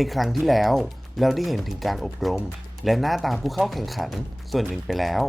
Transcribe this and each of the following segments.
ในครั้งที่แล้ว เราได้เห็นถึงการอบรม และหน้าตาผู้เข้าแข่งขันส่วนหนึ่งไปแล้ว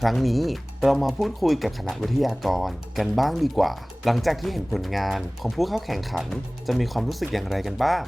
ครั้งนี้เรามาพูดคุยกับคณะวิทยากรกันบ้างดีกว่า หลังจากที่เห็นผลงานของผู้เข้าแข่งขัน จะมีความรู้สึกอย่างไรกันบ้าง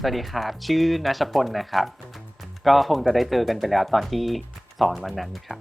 สวัสดีครับ ชื่อนัชพลนะครับ ก็คงจะได้เจอกันไปแล้วตอนที่สอนวันนั้นครับ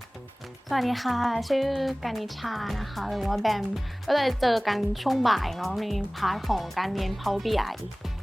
สวัสดีค่ะ ชื่อกานิชานะคะ หรือว่าแบม ก็จะเจอกันช่วงบ่ายเนาะในพาร์ทของการเรียน Power BI อ่า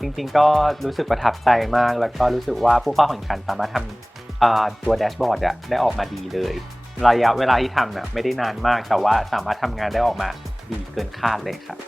จริง ๆ ก็รู้สึกประทับใจมาก แล้วก็รู้สึกว่าผู้เข้าแข่งขันสามารถทำอ่าตัวแดชบอร์ดอะได้ออกมาดีเลย ระยะเวลาที่ทำน่ะไม่ได้นานมากแต่ว่าสามารถทำงานได้ออกมาดีเกินคาดเลยครับ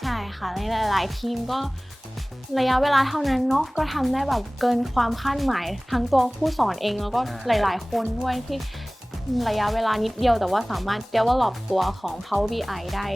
ใช่ค่ะในหลาย ๆ ทีมก็ระยะเวลาเท่านั้นเนาะก็ทำได้แบบเกินความคาดหมาย ทั้งตัวผู้สอนเองแล้วก็ใช่หลาย ๆ คนด้วยที่ระยะเวลานิดเดียวแต่ว่าสามารถ develop ตัวของ Power BI ได้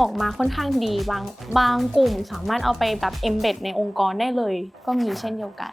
ออกมาค่อนข้างดีบางบางกลุ่มสามารถเอาไปแบบ embed ในองค์กรได้เลย ก็มีเช่นเดียวกัน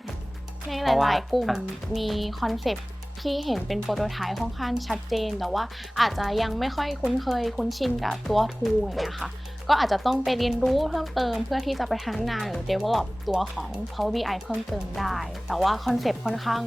ในหเพราะว่าลาย ๆ กลุ่มอะมีคอนเซปต์ที่เห็นเป็นโปรโตไทป์ค่อนข้างชัดเจน แต่ว่าอาจจะยังไม่ค่อยคุ้นเคยคุ้นชินกับตัวทูอย่างเงี้ยค่ะ ก็อาจจะต้องไปเรียนรู้เพิ่มเติมเพื่อที่จะไปพัฒนาหรือ develop ตัวของ Power BI เพิ่มเติมได้ แต่ว่าคอนเซปต์ค่อนข้าง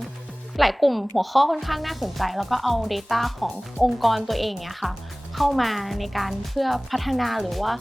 หลายกลุ่มหัวข้อค่อนข้างน่าสนใจ แล้วก็เอา Data ขององค์กรตัวเองเนี่ยค่ะ เข้ามาในการเพื่อพัฒนาหรือว่า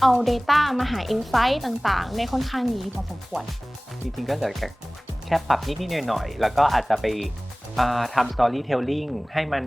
เอา Data มาหา Insight ต่างๆได้ค่อนข้างดีพอสมควร จริงๆก็เหลือแค่แค่ปรับนิดๆหน่อยๆ แล้วก็อาจจะไปอ่าทำ storytelling ให้มัน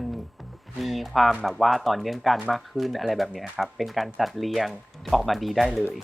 มีความแบบว่าต่อเนื่องกันมากขึ้นอะไรแบบเนี้ยครับ เป็นการจัดเรียงออกมาดีได้เลย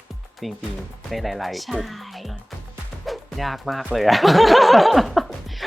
จริงๆ ในหลายๆกลุ่มใช่ ยากมากเลยอะ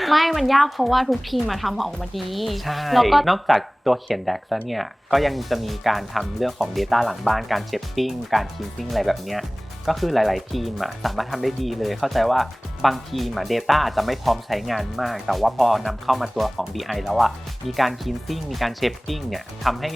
ไม่มันยากเพราะว่าทุกทีมมาทำออกมาดี ใช่ แล้วก็นอกจากตัวเขียน DAX แล้วเนี่ย ก็ยังจะมีการทำเรื่องของ Data หลังบ้าน การเชฟปิ้ง การคินซิ่งอะไรแบบเนี้ย ก็คือหลาย ๆ ทีมอะสามารถทำได้ดีเลย เข้าใจว่าบางทีมอะ Data อาจจะไม่พร้อมใช้งานมาก แต่ว่าพอนำเข้ามาตัวของ BI แล้วอะมีการคินซิ่ง มีการเชฟปิ้งเนี่ยทำให้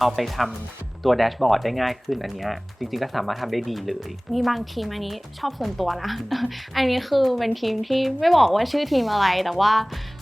เอาไปทำ ตัวแดชบอร์ดได้ง่ายขึ้นอันเนี้ยจริงๆก็สามารถทำได้ดีเลย มีบางทีมอันนี้ชอบส่วนตัวนะอืมอันนี้คือเป็นทีมที่ไม่บอกว่าชื่อทีมอะไรแต่ว่า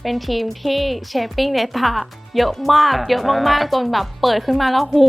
เป็นทีมที่ shaping data เยอะมากอ่าเยอะมากๆ จนแบบเปิดขึ้นมาแล้วหู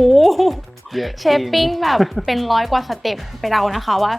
เยอะจริง shaping แบบเป็นร้อยกว่าสเต็ปไปเดานะคะว่า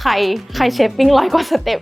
ใครใคร shaping ร้อยกว่าสเต็ป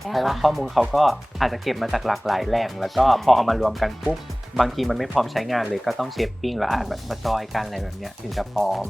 เพราะว่าข้อมูลเขาก็อาจจะเก็บมาจากหลากหลายแหล่ง แล้วก็ใช่พอเอามารวมกันปุ๊บบางทีมันไม่พร้อมใช้งานเลยก็ต้องเชฟปิ้งแล้วอาจแบบมาจอยกันอะไรแบบเนี้ยถึงจะพร้อม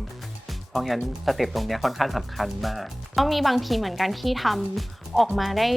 เพราะงั้นสเต็ปตรงเนี้ยค่อนข้างสำคัญมาก ก็มีบางทีมเหมือนกันที่ทำออกมาได้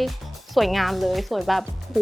สวยงามเลยสวยแบบโห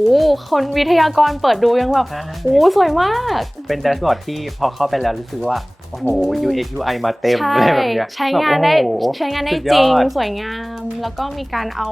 คนวิทยากรเปิดดูยังแบบโอ้สวยมาก เป็นแดชบอร์ดที่พอเข้าไปแล้วรู้สึกว่า โอ้โหอืม UX UI มาเต็มใช่อะไรแบบเนี้ยใช้งานได้แบบโอ้โหใช้งานได้สุดจยริงอดสวยงาม แล้วก็มีการเอา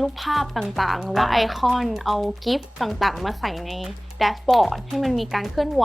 รูปภาพต่างๆ หรือว่าอ่าไอคอนเอากิฟต์ต่างๆ มาใส่ในแดชบอร์ดให้มันมีการเคลื่อนไหว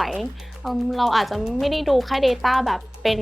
อืมเราอาจจะไม่ได้ดูแค่ Data แบบเป็น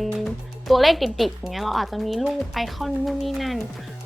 ตัวเลขดิบๆอย่างเงี้ยเราอาจจะมีรูปไอคอนนู่นนี่นั่น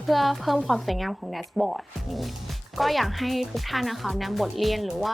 เพื่อเพิ่มความสวยงามของแดชบอร์ดอย่างเงี้ยก็อยากให้ทุกท่านนะคะนำบทเรียนหรือว่า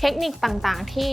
เทคนิคต่างๆ ที่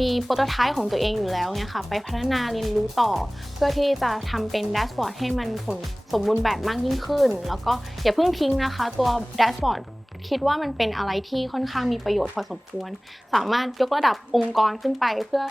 มีโปรโตไทป์ของตัวเองอยู่แล้วเนี่ยค่ะไปพัฒนาเรียนรู้ต่อ เพื่อที่จะทำเป็นแดชบอร์ดให้มันผลสมบูรณ์แบบมากยิ่งขึ้น แล้วก็อย่าเพิ่งทิ้งนะคะ ตัวแดชบอร์ดคิดว่ามันเป็นอะไรที่ค่อนข้างมีประโยชน์พอสมควร สามารถยกระดับองค์กรขึ้นไปเพื่อ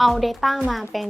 เอา Data มาเป็น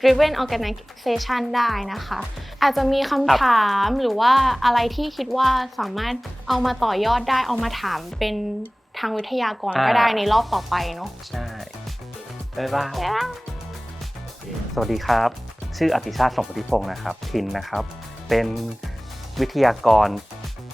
driven organization ได้นะคะ อาจจะมีคำถามหรือว่าอะไรที่คิดว่าสามารถเอามาต่อยอดได้เอามาถามเป็น ทางวิทยากรก็อ่าได้ในรอบต่อไปเนาะใช่บ๊ายบายสวัสดีครับ ชื่ออติชาติสมบุติพงศ์นะครับทินนะครับ เป็นวิทยากร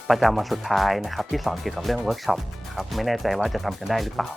ประจำวันสุดท้ายนะครับ ที่สอนเกี่ยวกับเรื่องเวิร์กช็อปนะครับไม่แน่ใจว่าจะทำกันได้หรือเปล่า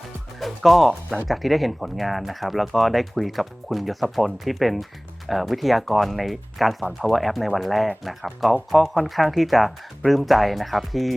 ก็หลังจากที่ได้เห็นผลงานนะครับ แล้วก็ได้คุยกับคุณยศพลที่เป็นเอ่อ วิทยากรในการสอน Power App ในวันแรกนะครับก็ก็ค่อนข้างที่จะปลื้มใจนะครับที่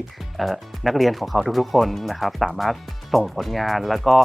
นักเรียนของเขาทุกๆ คนนะครับสามารถส่งผลงานแล้วก็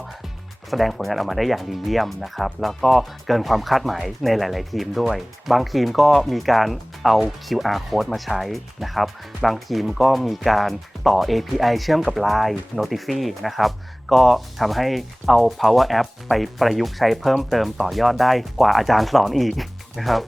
แสดงผลงานออกมาได้อย่างดีเยี่ยมนะครับ แล้วก็เกินความคาดหมายในหลาย ๆ ทีมด้วย บางทีมก็มีการเอา QR code มาใช้นะครับ บางทีมก็มีการต่อ API เชื่อมกับ Line Notify นะครับ ก็ทำให้เอา Power App ไปประยุกต์ใช้เพิ่มเติมต่อยอดได้กว่าอาจารย์สอนอีกนะครับ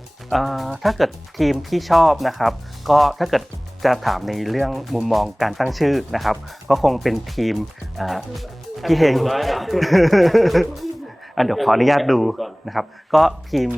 ถ้าเกิดทีมที่ชอบนะครับ ก็ถ้าเกิดจะถามในเรื่องมุมมองการตั้งชื่อนะครับ ก็คงเป็นทีม พี่เฮง อันเดี๋ยวขออนุญาตดูนะครับ ก็ทีม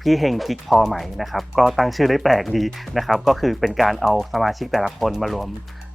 พี่เฮงกิ๊กพอไหมนะครับ ก็ตั้งชื่อได้แปลกดีนะครับ ก็คือเป็นการเอาสมาชิกแต่ละคนมารวม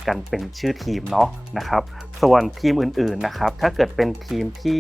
กันเป็นชื่อทีมเนาะนะครับ ส่วนทีมอื่นๆนะครับ ถ้าเกิดเป็นทีมที่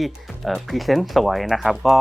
พรีเซนต์สวยนะครับ ก็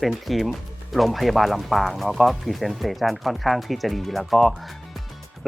เป็นทีมโรงพยาบาลลำปางเนาะก็พรีเซนเซชันค่อนข้างที่จะดีแล้วก็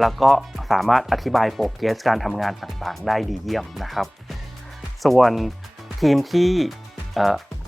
แล้วก็สามารถอธิบายโปรเกรสการทำงานต่างๆ ได้ดีเยี่ยมนะครับ ส่วนทีมที่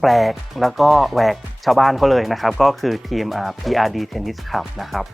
แปลกแล้วก็แหวกชาวบ้านเขาเลยนะครับ ก็คือทีม PRD Tennis Club นะครับ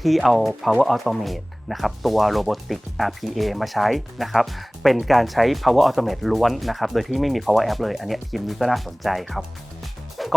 ที่เอา Power Automate นะครับตัว Robotic RPA มาใช้นะครับเป็นการใช้ Power Automate ล้วนนะครับโดยที่ไม่มี Power App เลย อันนี้ทีมนี้ก็น่าสนใจครับ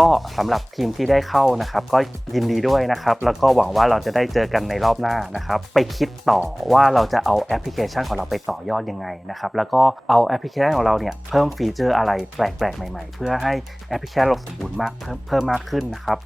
ก็สำหรับทีมที่ได้เข้านะครับ ก็ยินดีด้วยนะครับ แล้วก็หวังว่าเราจะได้เจอกันในรอบหน้านะครับ ไปคิดต่อว่าเราจะเอาแอปพลิเคชันของเราไปต่อยอดยังไงนะครับ แล้วก็เอาแอปพลิเคชันของเราเนี่ยเพิ่มฟีเจอร์อะไรแปลกๆ ใหม่ๆ เพื่อให้แอปพลิเคชันเราสมบูรณ์มากเพิ่มเพิ่มมากขึ้นนะครับ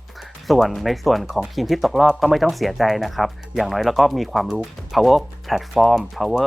ส่วนในส่วนของทีมที่ตกรอบก็ไม่ต้องเสียใจนะครับ อย่างน้อยเราก็มีความรู้ power platform power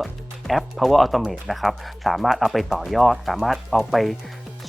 app power automate นะครับ สามารถเอาไปต่อยอด สามารถเอาไป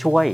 ช่วย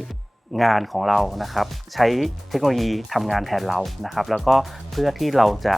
งานของเรานะครับ ใช้เทคโนโลยีทำงานแทนเรานะครับ แล้วก็เพื่อที่เราจะ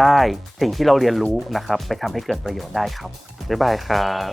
ได้สิ่งที่เราเรียนรู้นะครับ ไปทำให้เกิดประโยชน์ได้ครับบ๊ายบายครับ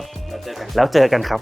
แล้วเจอกันครับ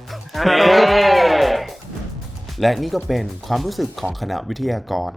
และนี่ก็เป็นความรู้สึกของคณะวิทยากร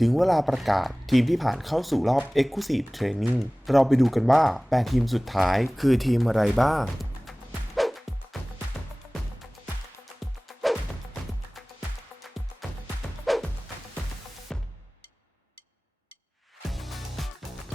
ถึงเวลาประกาศทีมที่ผ่านเข้าสู่รอบ Exclusive Training เราไปดูกันว่า 8 ทีมสุดท้ายคือทีมอะไรบ้าง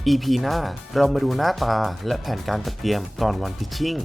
EP หน้าเรามาดูหน้าตาและแผนการจัดเตรียมก่อนวันพิชชิ่ง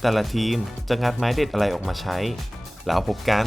แต่ละทีมจะงัดไม้เด็ดอะไรออกมาใช้ แล้วพบกัน